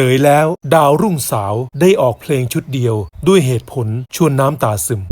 ลยแล้ว ดาวรุ่งสาวได้ออกเพลงชุดเดียว ด้วยเหตุผลชวนน้ำตาซึม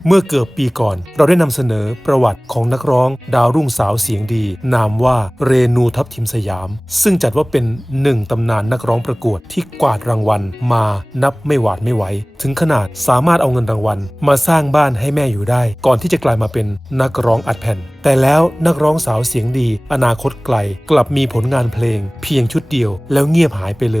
เมื่อเกือบปีก่อน เราได้นำเสนอประวัติของนักร้องดาวรุ่งสาวเสียงดี นามว่าเรนูทัพทิมสยาม ซึ่งจัดว่าเป็นหนึ่งตำนานนักร้องประกวดที่กวาดรางวัลมานับไม่หวาดไม่ไหว ถึงขนาดสามารถเอาเงินรางวัล มาสร้างบ้านให้แม่อยู่ได้ ก่อนที่จะกลายมาเป็นนักร้องอัดแผ่น แต่แล้วนักร้องสาวเสียงดี อนาคตไกล กลับมีผลงานเพลง เพียงชุดเดียว แล้วเงียบหายไปเล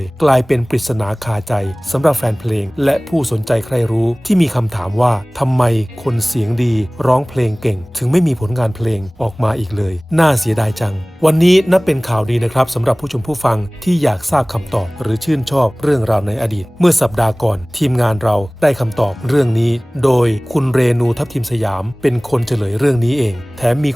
ย กลายเป็นปริศนาคาใจสำหรับแฟนเพลง และผู้สนใจใครรู้ที่มีคำถามว่าทำไมคนเสียงดี ร้องเพลงเก่ง ถึงไม่มีผลงานเพลงออกมาอีกเลย น่าเสียดายจัง วันนี้นับเป็นข่าวดีนะครับสำหรับผู้ชมผู้ฟังที่อยากทราบคำตอบ หรือชื่นชอบเรื่องราวในอดีต เมื่อสัปดาห์ก่อน ทีมงานเราได้คำตอบเรื่องนี้ โดยคุณเรนูทัพทิมสยาม เป็นคนเฉลยเรื่องนี้เอง แถมมี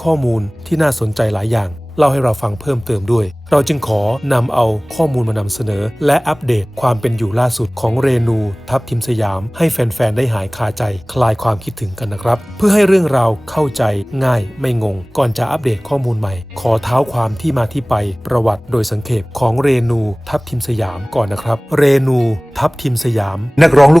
ข้อมูลที่น่าสนใจหลายอย่าง เล่าให้เราฟังเพิ่มเติมด้วย เราจึงขอนำเอาข้อมูลมานำเสนอ และอัปเดตความเป็นอยู่ล่าสุดของเรนู ทัพทิมสยาม ให้แฟน ๆ ได้หายคาใจ คลายความคิดถึงกันนะครับ เพื่อให้เรื่องราวเข้าใจง่ายไม่งง ก่อนจะอัปเดตข้อมูลใหม่ ขอเท้าความที่มาที่ไป ประวัติโดยสังเขปของเรนู ทัพทิมสยามก่อนนะครับ เรนู ทัพทิมสยาม นักร้องลู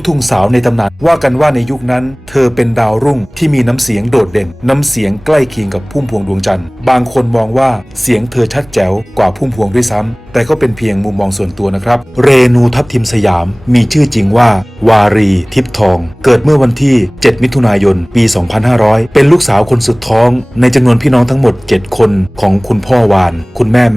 กทุ่งสาวในตำนานว่ากันว่าในยุคนั้น เธอเป็นดาวรุ่งที่มีน้ำเสียงโดดเด่น น้ำเสียงใกล้เคียงกับพุ่มพวงดวงจันทร์บางคนมองว่าเสียงเธอชัดแจ๋วกว่าพุ่มพวงด้วยซ้ำแต่ก็เป็นเพียงมุมมองส่วนตัวนะครับ เรนูทัพทิมสยามมีชื่อจริงว่า วารีทิพทอง เกิดเมื่อวันที่ 7 มิถุนายน ปี 2500 เป็นลูกสาวคนสุดท้อง ในจำนวนพี่น้องทั้งหมด 7 คนของคุณพ่อวาน คุณแม่แ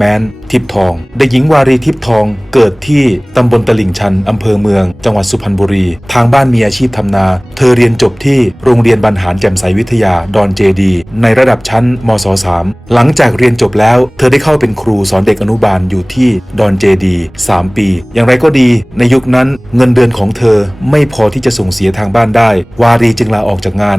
ม้น ทิพทอง เด็กหญิงวารีทิพทองเกิดที่ตำบลตลิ่งชันอำเภอเมือง จังหวัดสุพรรณบุรี ทางบ้านมีอาชีพทำนา เธอเรียนจบที่โรงเรียนบรรหารแจ่มใสวิทยาดอนเจดี ในระดับชั้นมศ 3 หลังจากเรียนจบแล้ว เธอได้เข้าเป็นครูสอนเด็กอนุบาลอยู่ที่ดอนเจดี 3 ปี อย่างไรก็ดี ในยุคนั้นเงินเดือนของเธอไม่พอที่จะส่งเสียทางบ้านได้ วารีจึงลาออกจากงาน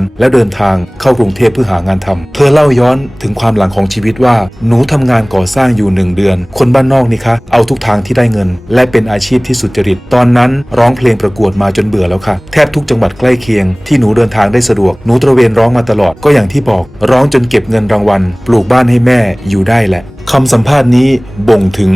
แล้วเดินทางเข้ากรุงเทพเพื่อหางานทำเธอเล่าย้อนถึงความหลังของชีวิตว่า หนูทำงานก่อสร้างอยู่หนึ่งเดือน คนบ้านนอกนี่คะเอาทุกทางที่ได้เงิน และเป็นอาชีพที่สุจริต ตอนนั้นร้องเพลงประกวดมาจนเบื่อแล้วค่ะ แทบทุกจังหวัดใกล้เคียงที่หนูเดินทางได้สะดวก หนูตระเวนร้องมาตลอด ก็อย่างที่บอก ร้องจนเก็บเงินรางวัล ปลูกบ้านให้แม่อยู่ได้แหละ คำสัมภาษณ์นี้บ่งถึง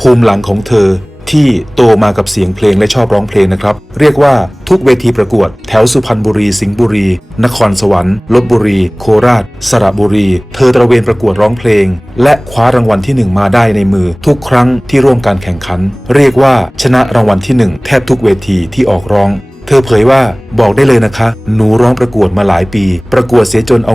ภูมิหลังของเธอที่โตมากับเสียงเพลงและชอบร้องเพลงนะครับ เรียกว่าทุกเวทีประกวด แถวสุพรรณบุรี สิงห์บุรี นครสวรรค์ลบบุรี โคราช สระบุรี เธอตระเวนประกวดร้องเพลง และคว้ารางวัลที่หนึ่งมาได้ในมือ ทุกครั้งที่ร่วมการแข่งขัน เรียกว่าชนะรางวัลที่หนึ่งแทบทุกเวทีที่ออกร้อง เธอเผยว่าบอกได้เลยนะคะ หนูร้องประกวดมาหลายปี ประกวดเสียจนเอา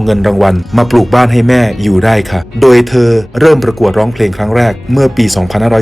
เงินรางวัล มาปลูกบ้านให้แม่อยู่ได้ค่ะ โดยเธอเริ่มประกวดร้องเพลงครั้งแรกเมื่อปี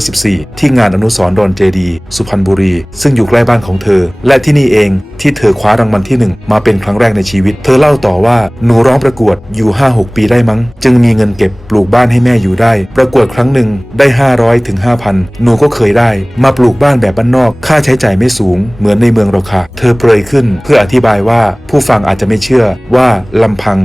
2514 ที่งานอนุสรณ์ดอนเจดี สุพรรณบุรี ซึ่งอยู่ใกล้บ้านของเธอ และที่นี่เองที่เธอคว้ารางวัลที่หนึ่งมาเป็นครั้งแรกในชีวิต เธอเล่าต่อว่าหนูร้องประกวดอยู่ 5-6 ปีได้มั้ง จึงมีเงินเก็บปลูกบ้านให้แม่อยู่ได้ ประกวดครั้งหนึ่งได้ 500ถึง5,000 หนูก็เคยได้ มาปลูกบ้านแบบบ้านนอก ค่าใช้จ่ายไม่สูงเหมือนในเมืองหรอกค่ะเธอเปรยขึ้นเพื่ออธิบายว่าผู้ฟังอาจจะไม่เชื่อว่าลำพัง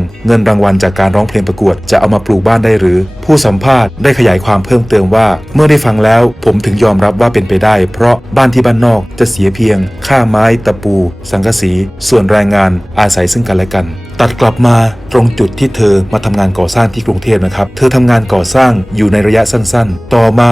เงินรางวัลจากการร้องเพลงประกวดจะเอามาปลูกบ้านได้หรือ ผู้สัมภาษณ์ได้ขยายความเพิ่มเติมว่า เมื่อได้ฟังแล้วผมถึงยอมรับว่าเป็นไปได้ เพราะบ้านที่บ้านนอกจะเสียเพียง ค่าไม้ตะปู สังกะสี ส่วนแรงงานอาศัยซึ่งกันและกันตัดกลับมาตรงจุดที่เธอมาทำงานก่อสร้างที่กรุงเทพนะครับ เธอทำงานก่อสร้างอยู่ในระยะสั้นๆ ต่อมา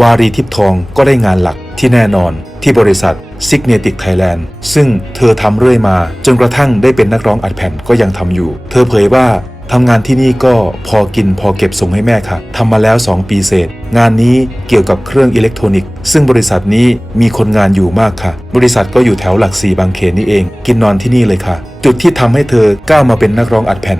วารีทิพทองก็ได้งานหลักที่แน่นอนที่บริษัท s i g n e t i c Thailand ซึ่งเธอทำเรื่อยมา จนกระทั่งได้เป็นนักร้องอัดแผ่นก็ยังทำอยู่ เธอเผยว่าทำงานที่นี่ก็พอกินพอเก็บส่งให้แม่ค่ะทำมาแล้ว 2 ปีเศษ งานนี้เกี่ยวกับเครื่องอิเล็กทรอนิกส์ซึ่งบริษัทนี้มีคนงานอยู่มากค่ะ บริษัทก็อยู่แถวหลักสี่บางเขนนี่เอง กินนอนที่นี่เลยค่ะ จุดที่ทำให้เธอก้าวมาเป็นนักร้องอัดแผ่น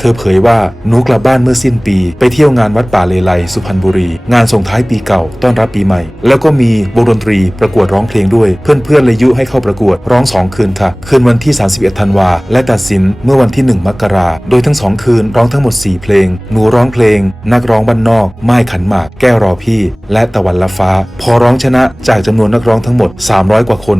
เธอเผยว่าหนูกลับบ้านเมื่อสิ้นปี ไปเที่ยวงานวัดป่าเลไลสุพรรณบุรี งานส่งท้ายปีเก่าต้อนรับปีใหม่ แล้วก็มีวงดนตรีประกวดร้องเพลงด้วย เพื่อนๆเลยยุให้เข้าประกวดร้อง2คืนค่ะ คืนวันที่ 31 ธันวาและตัดสินเมื่อวันที่ 1 มกราโดยทั้ง2คืนร้องทั้งหมด 4 เพลง หนูร้องเพลง นักร้องบ้านนอกไม้ขันหมากแก้วรอพและตะวันละฟ้า พอร้องชนะจากจำนวนนักร้องทั้งหมด 300 กว่าคน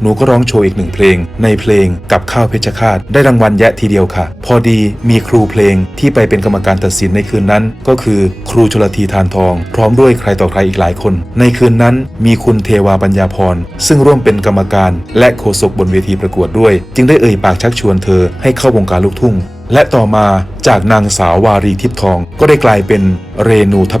หนูก็ร้องโชว์อีกหนึ่งเพลง ในเพลงกับข้าวเพชรฆาตได้รางวัลแยะทีเดียวค่ะ พอดีมีครูเพลงที่ไปเป็นกรรมการตัดสินในคืนนั้น ก็คือครูชลทีทานทอง พร้อมด้วยใครต่อใครอีกหลายคน ในคืนนั้นมีคุณเทวาปัญญาพรซึ่งร่วมเป็นกรรมการ และโฆษกบนเวทีประกวดด้วย จึงได้เอ่ยปากชักชวนเธอให้เข้าวงการลูกทุ่ง และต่อมาจากนางสาววารีทิพย์ทอง ก็ได้กลายเป็นเรนูทัพ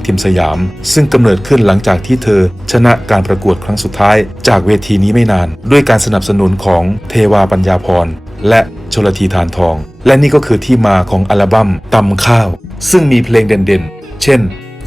ทิมสยาม ซึ่งกำเนิดขึ้นหลังจากที่เธอชนะการประกวดครั้งสุดท้าย จากเวทีนี้ไม่นาน ด้วยการสนับสนุนของเทวาปัญญาพรและชลทีทานทอง และนี่ก็คือที่มาของอัลบั้มตำข้าว ซึ่งมีเพลงเด่นๆ เช่น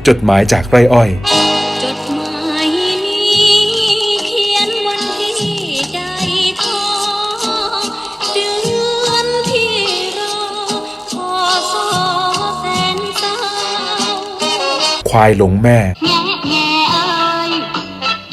จดหมายจากไร่อ้อย ควายหลงแม่ แง่แง่เอ้ย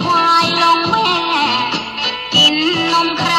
ควายลงแม่ กินนมใคร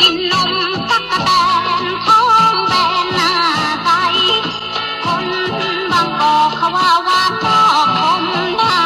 กินนมตักกะแตนท้องแบนหน้าใส คนบางกอกเขาว่าว่าพ่อคมได้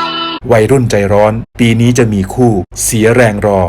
วัยรุ่นใจร้อน ปีนี้จะมีคู่ เสียแรงรอ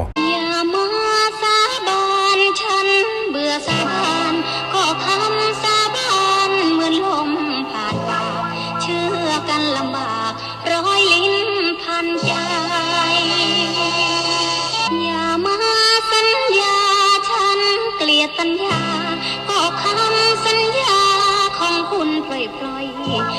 ปล่อย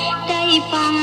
ๆได้ฟัง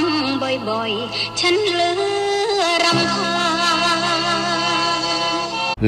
บ่อยๆ ฉันเหลือรำคาญ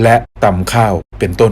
และตำข้าวเป็นต้น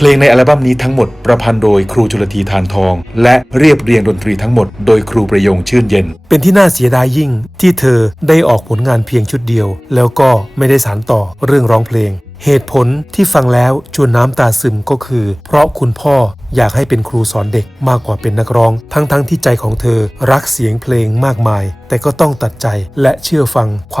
เพลงในอัลบั้มนี้ทั้งหมดประพันธ์โดยครูชลธีทานทอง และเรียบเรียงดนตรีทั้งหมดโดยครูประยงชื่นเย็น เป็นที่น่าเสียดายยิ่งที่เธอได้ออกผลงานเพียงชุดเดียว แล้วก็ไม่ได้สานต่อเรื่องร้องเพลง เหตุผลที่ฟังแล้วชวนน้ำตาซึมก็คือ เพราะคุณพ่ออยากให้เป็นครูสอนเด็กมากกว่าเป็นนักร้อง ทั้งๆทที่ใจของเธอรักเสียงเพลงมากมาย แต่ก็ต้องตัดใจและเชื่อฟังคว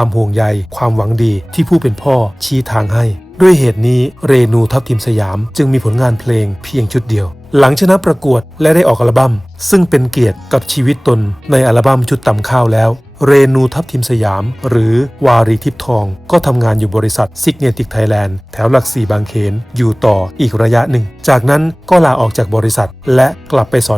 ามห่วงใย ความหวังดีที่ผู้เป็นพ่อชี้ทางให้ ด้วยเหตุนี้เรนูทัพทิมสยาม จึงมีผลงานเพลงเพียงชุดเดียว หลังชนะประกวดและได้ออกอัลบั้ม ซึ่งเป็นเกียรติกับชีวิตตนในอัลบั้มชุดตำข้าวแล้ว เรนูทัพทิมสยาม หรือวารีทิพทอง ก็ทำงานอยู่บริษัทซิกเนติกไทยแลนด์แถวหลักสี่บางเขน อยู่ต่ออีกระยะหนึ่ง จากนั้นก็ลาออกจากบริษัท และกลับไปสอ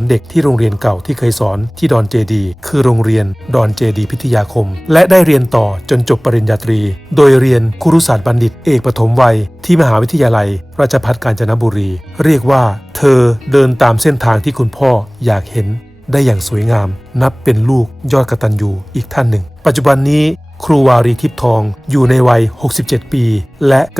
นเด็กที่โรงเรียนเก่าที่เคยสอนที่ดอนเจดี คือโรงเรียนดอนเจดีพิทยาคม และได้เรียนต่อจนจบปริญญาตรี โดยเรียนครุศาสตร์บัณฑิตเอกปฐมวัย ที่มหาวิทยาลัย ราชภัฏกาญจนบุรี เรียกว่า เธอเดินตามเส้นทางที่คุณพ่อ อยากเห็นได้อย่างสวยงาม นับเป็นลูกยอดกระตันยูอีกท่านหนึ่ง ปัจจุบันนี้ครูวารีทิพย์ทองอยู่ในวัย 67 ปี และเก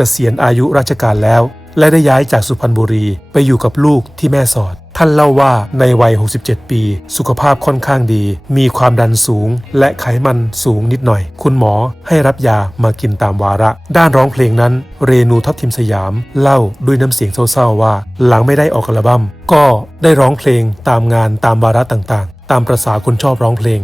ษียณอายุราชการแล้ว และได้ย้ายจากสุพรรณบุรีไปอยู่กับลูกที่แม่สอด ท่านเล่าว่าในวัย 67 ปี สุขภาพค่อนข้างดี มีความดันสูง และไขมันสูงนิดหน่อย คุณหมอให้รับยามากินตามวาระ ด้านร้องเพลงนั้น เรนูทัพทิมสยาม เล่าด้วยน้ำเสียงเศร้าๆว่า หลังไม่ได้ออกอัลบั้มก็ได้ร้องเพลงตามงานตามวาระต่างๆ ตามประษาคนชอบร้องเพลง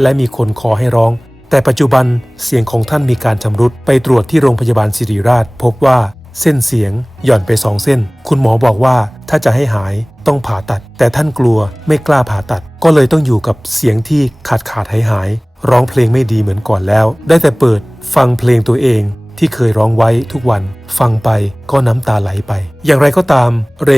และมีคนขอให้ร้องแต่ปัจจุบันเสียงของท่านมีการชำรุดไปตรวจที่โรงพยาบาลศิริราช พบว่า เส้นเสียง หย่อนไปสองเส้น คุณหมอบอกว่าถ้าจะให้หายต้องผ่าตัด แต่ท่านกลัวไม่กล้าผ่าตัด ก็เลยต้องอยู่กับเสียงที่ขาดขาดหายหายร้องเพลงไม่ดีเหมือนก่อนแล้ว ได้แต่เปิดฟังเพลงตัวเองที่เคยร้องไว้ทุกวันฟังไปก็น้ำตาไหลไป อย่างไรก็ตาม เร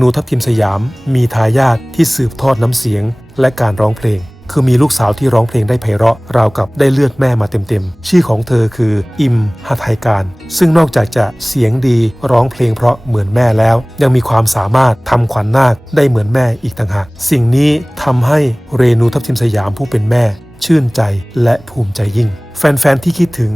นูทัพทิมสยาม มีทายาทที่สืบทอดน้ำเสียงและการร้องเพลง คือมีลูกสาวที่ร้องเพลงได้ไพเราะราวกับได้เลือดแม่มาเต็มๆ ชื่อของเธอคือ อิมหัตไทยการ ซึ่งนอกจากจะเสียงดีร้องเพลงเพราะเหมือนแม่แล้ว ยังมีความสามารถทำขวัญนาคได้เหมือนแม่อีกต่างหาก สิ่งนี้ทำให้เรนูทัพทิมสยามผู้เป็นแม่ ชื่นใจและภูมิใจยิ่ง แฟนๆที่คิดถึง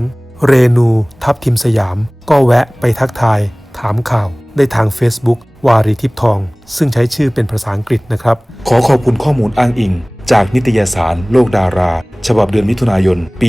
เรนูทัพทิมสยาม ก็แวะไปทักทาย ถามข่าวได้ทาง Facebook วารีทิพทอง ซึ่งใช้ชื่อเป็นภาษาอังกฤษนะครับ ขอขอบคุณข้อมูลอ้างอิง จากนิตยสารโลกดารา ฉบับเดือนมิถุนายน ปี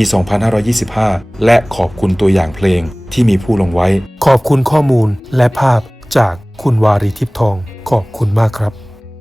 2525 และขอบคุณตัวอย่างเพลงที่มีผู้ลงไว้ ขอบคุณข้อมูลและภาพจากคุณวารีทิพย์ทอง ขอบคุณมากครับ